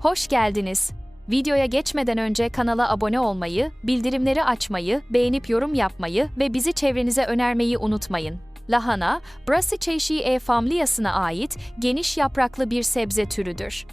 Hoş geldiniz. Videoya geçmeden önce kanala abone olmayı, bildirimleri açmayı, beğenip yorum yapmayı ve bizi çevrenize önermeyi unutmayın. Lahana, Brassicaceae familiyasına ait geniş yapraklı bir sebze türüdür.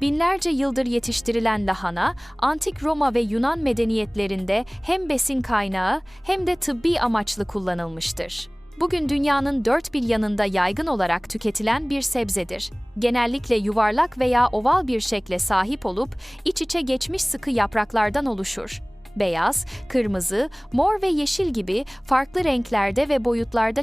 Binlerce yıldır yetiştirilen lahana, antik Roma ve Yunan medeniyetlerinde hem besin kaynağı hem de tıbbi amaçlı kullanılmıştır. Bugün dünyanın dört bir yanında yaygın olarak tüketilen bir sebzedir. Genellikle yuvarlak veya oval bir şekle sahip olup iç içe geçmiş sıkı yapraklardan oluşur. Beyaz, kırmızı, mor ve yeşil gibi farklı renklerde ve boyutlarda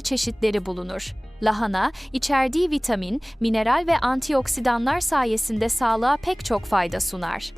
çeşitleri bulunur. Lahana, içerdiği vitamin, mineral ve antioksidanlar sayesinde sağlığa pek çok fayda sunar.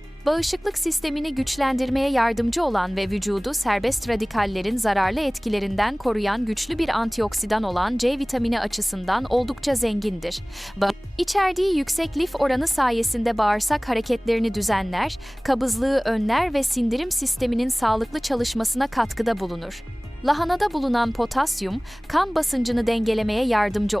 Bağışıklık sistemini güçlendirmeye yardımcı olan ve vücudu serbest radikallerin zararlı etkilerinden koruyan güçlü bir antioksidan olan C vitamini açısından oldukça zengindir. Ba- İçerdiği yüksek lif oranı sayesinde bağırsak hareketlerini düzenler, kabızlığı önler ve sindirim sisteminin sağlıklı çalışmasına katkıda bulunur. Lahanada bulunan potasyum, kan basıncını dengelemeye yardımcı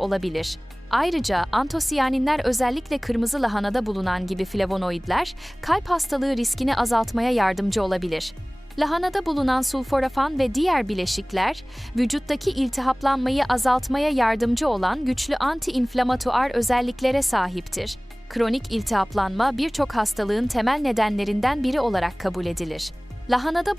olabilir. Ayrıca antosiyaninler özellikle kırmızı lahanada bulunan gibi flavonoidler, kalp hastalığı riskini azaltmaya yardımcı olabilir. Lahanada bulunan sulforafan ve diğer bileşikler, vücuttaki iltihaplanmayı azaltmaya yardımcı olan güçlü anti-inflamatuar özelliklere sahiptir. Kronik iltihaplanma birçok hastalığın temel nedenlerinden biri olarak kabul edilir. Lahanada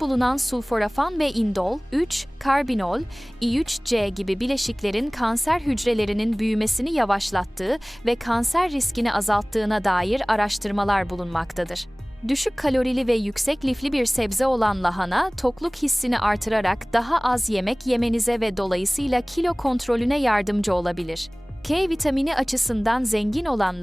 bulunan sulforafan ve indol, 3, karbinol, I3C gibi bileşiklerin kanser hücrelerinin büyümesini yavaşlattığı ve kanser riskini azalttığına dair araştırmalar bulunmaktadır. Düşük kalorili ve yüksek lifli bir sebze olan lahana, tokluk hissini artırarak daha az yemek yemenize ve dolayısıyla kilo kontrolüne yardımcı olabilir. K vitamini açısından zengin olan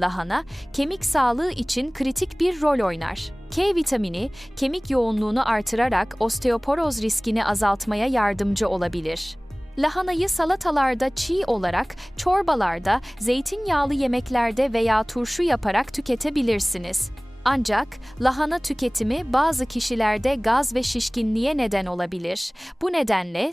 lahana, kemik sağlığı için kritik bir rol oynar. K vitamini, kemik yoğunluğunu artırarak osteoporoz riskini azaltmaya yardımcı olabilir. Lahanayı salatalarda çiğ olarak, çorbalarda, zeytinyağlı yemeklerde veya turşu yaparak tüketebilirsiniz. Ancak lahana tüketimi bazı kişilerde gaz ve şişkinliğe neden olabilir. Bu nedenle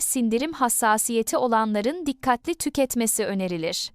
sindirim hassasiyeti olanların dikkatli tüketmesi önerilir.